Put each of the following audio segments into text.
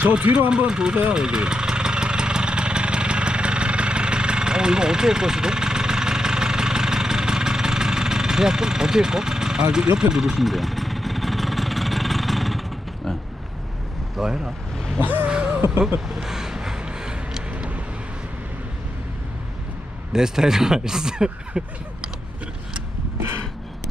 저 뒤로 한번 도세요 여기 어 이거 어떻게 꺼 지금? 그냥 좀 어떻게 꺼? 아 그 옆에 누르시면 돼요 네. 너 해라 내 스타일은 알았어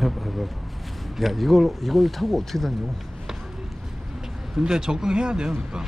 야 이걸 이걸 타고 어떻게 다녀? 근데 적응해야 돼요 그러니까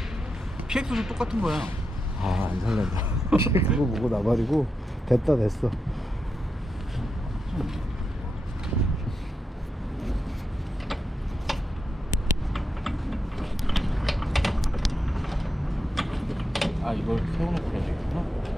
PX도 똑같은 거야 아 안 살란다. 그거 보고 나발이고 됐다 됐어. 아 이걸 세워놓고 해야 되겠구나